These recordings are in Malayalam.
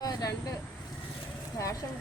രണ്ട് ഫാഷൻ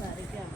വരയ്ക്കാം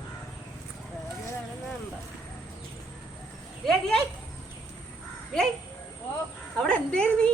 ഓ. അവിടെ എന്തേലും നീ?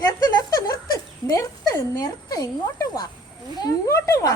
നിർത്ത് നിർത്ത് നിർത്ത്. നിർത്ത് നിർത്ത്. ഇങ്ങോട്ട് വാ. ഇങ്ങോട്ട് വാ.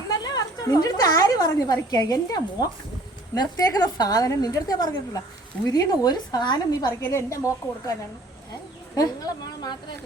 നിന്റെ അടുത്ത് ആര് പറഞ്ഞു പറിക്കുക എന്റെ മോക്ക് നിർത്തേക്കുന്ന സാധനം നിന്റെ അടുത്തേ പറഞ്ഞിട്ടില്ല. ഉരിയുന്ന ഒരു സാധനം നീ പറിക്കല്ലേ? എന്റെ മോക്ക് കൊടുക്കാനാണ്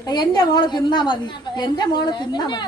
നിങ്ങളെ മോൾ തിന്നു. മതി. എന്റെ മോൾ തിന്നാ മതി.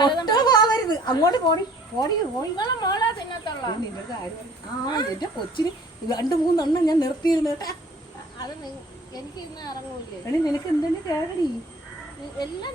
തൊട്ടോ പോവരുത്. അങ്ങോട്ട് പോടി. പോടി പോയി? ആ എന്റെ കൊച്ചിന് രണ്ട് മൂന്നെണ്ണം ഞാൻ നിർത്തിയിരുന്നു കേട്ടാ. എടി നിനക്ക് എന്തെങ്കിലും കേടടി?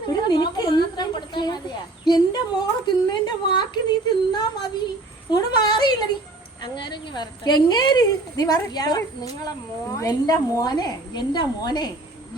എടി നിനക്ക് എന്റെ മോൾ തിന്നേന്റെ ബാക്കി നീ തിന്നാ മതി. ഇങ്ങോട്ട് മാറിയില്ല നീ എങ്ങേര്? നീ പറ എന്റെ മോനെ എന്റെ മോനെ.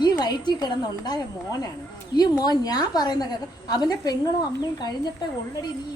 ഈ വയറ്റിൽ കിടന്നുണ്ടായ മോനാണ്. ഈ മോൻ ഞാൻ പറയുന്ന കേൾക്കും അവന്റെ പെങ്ങളും അമ്മയും കഴിഞ്ഞിട്ട് ഓൾറെഡി നീ.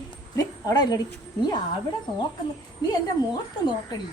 അവിടെ അല്ലടി. നീ അവിടെ നോക്കുന്നു നീ എന്റെ മോക്ക് നോക്കടി.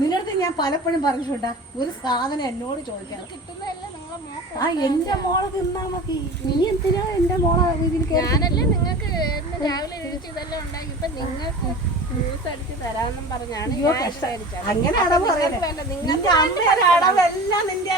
നിന്നടുത്ത് ഞാൻ പലപ്പോഴും പറഞ്ഞിട്ടുണ്ടാ ഒരു സാധനം എന്നോട് ചോദിക്കാം ആ എന്റെ മോൾ തിന്നാ മതി. നീ എന്തിനാ എന്റെ മോളെ ഇതിൽ നിങ്ങൾക്ക് രാവിലെ ഇതെല്ലാം ഉണ്ടാക്കി. ഇപ്പൊ നിങ്ങൾക്ക് അങ്ങനെ അടവ് നിന്റെ അമ്മയുടെ അടവെല്ലാം നിന്റെ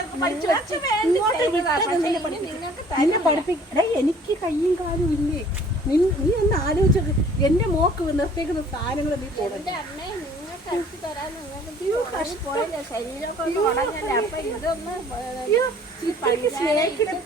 നിന്നെ പഠിപ്പിക്കടേ എനിക്ക് കയ്യും കാലും ഇല്ലേ? നീ ഒന്ന് ആലോചിച്ചു എന്റെ മോക്ക് നിർത്തേക്കുന്ന സാധനങ്ങൾ നീ പോകണം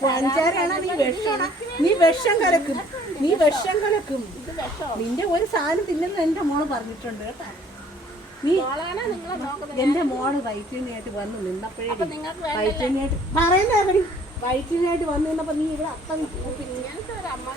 പഞ്ചാരാണ് നീ വിഷം നീ വിഷം കലക്കും നീ വിഷം കലക്കും നിന്റെ ഒരു സാധനം തിന്നുന്ന എന്റെ മോൾ പറഞ്ഞിട്ടുണ്ട് കേട്ടോ നീ എന്റെ മോൾ വൈറ്റിനായിട്ട് വന്ന് നിന്നപ്പോഴേ വൈറ്റിനായിട്ട് നിങ്ങൾക്ക് വയറ്റിനായിട്ട് വന്ന് നിന്നപ്പോ നീ ഇവിടെ അപ്പം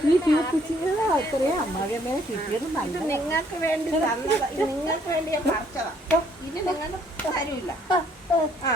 നീ തീർപ്പിച്ചത് അത്രയും അമ്മാവിയമ്മയെ കിട്ടിയത് നല്ല നിങ്ങൾക്ക് വേണ്ടി നിങ്ങൾക്ക് വേണ്ടി ഞാൻ പറിച്ചതാ. നിങ്ങൾക്ക് കാര്യമില്ല. ആ.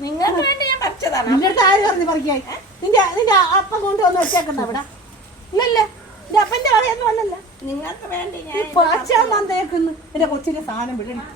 നിങ്ങൾക്ക് വേണ്ടി ഞാൻ പറിച്ചതാണ്. നിന്റെ ആര് പറഞ്ഞു പറിക്കായി നിന്റെ നിന്റെ അപ്പം കൊണ്ടുവന്ന് വെച്ചേക്കണ്ട അവിടെ. ഇല്ലല്ലേ? നിന്റെ അപ്പന്റെ വകയൊന്നും വന്നല്ല നിങ്ങൾക്ക് വേണ്ടി ഞാൻ പാച്ചാൻ വന്നേക്കുന്നു എന്റെ കൊച്ചിന്റെ സാധനം വിടണം.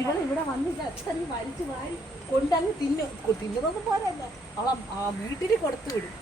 ഇവൾ ഇവിടെ വന്നില്ല. അത്രയും വലിച്ചു വാരി കൊണ്ടങ്ങ് തിന്നു. തിന്നുന്നൊന്നും പോരല്ല. അവളെ ആ വീട്ടിൽ കൊടുത്തു വിടും.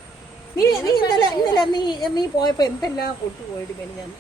നീ നീ ഇന്നലെ ഇന്നലെ നീ നീ പോയപ്പോ എന്തെല്ലാം കൊണ്ടുപോയിട്ട് പിന്നെ ഞാൻ?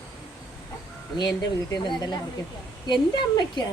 നീ എന്റെ വീട്ടിൽ നിന്ന് എന്തെല്ലാം കൊടുക്കും എന്റെ അമ്മയ്ക്ക്?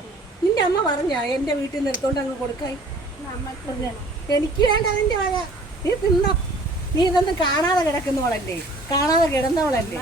നിന്റെ അമ്മ പറഞ്ഞാ എന്റെ വീട്ടിൽ നിന്ന് എടുത്തോണ്ട് അങ്ങ് കൊടുക്കായി? എനിക്ക് വേണ്ട അതിന്റെ വക. നീ തിന്നോ. നീ ഇതൊന്നും കാണാതെ കിടക്കുന്നവളല്ലേ കാണാതെ കിടന്നവളല്ലേ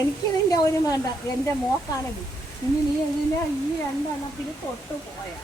എനിക്ക് നിന്റെ ഒരു വേണ്ട. എന്റെ മോക്കാണെങ്കിൽ ഇനി നീ ഇതിനെ ഈ രണ്ടെണ്ണത്തിൽ തൊട്ട് പോയാ?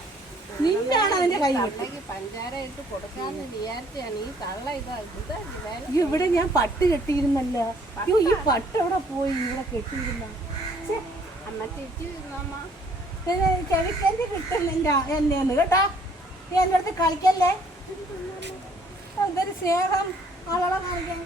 നിന്നാണ് അതിന്റെ കൈ കൊടുക്കാന്ന് വിചാരിച്ചാണ് ഈ തള്ള ഇത് ഇവിടെ ഞാൻ പട്ട് കെട്ടിയിരുന്നല്ലോ. അയ്യോ ഈ പട്ട് എവിടെ പോയി? ഇവിടെ കെട്ടിയിരുന്ന? അമ്മ ചേച്ചി ചെവിക്കഞ്ചി കിട്ടുന്നില്ല. എന്നെ കേട്ടാ. നീ എന്റെ അടുത്ത് കളിക്കല്ലേ? എന്തൊരു സ്നേഹം. കാണിക്കാൻ.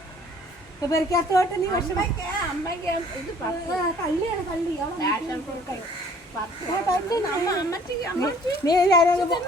നീ കള്ളിയാണ് കള്ളി.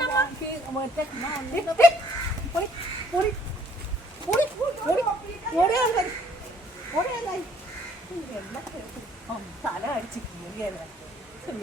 തല അടിച്ച്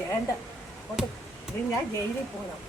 വേണ്ട. ഞാൻ ജയിലിൽ പോകണം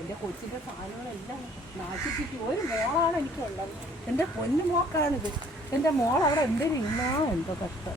എന്റെ കൊച്ചിന്റെ സാധനങ്ങളെല്ലാം നാശിപ്പിച്ചു ഒരു മോളാണ് എനിക്കുള്ളത്. എന്റെ പൊന്നു മോക്കാണിത്. എന്റെ മോൾ അവിടെ എന്തൊരു ഇന്നാ എന്തോ കഷ്ടം?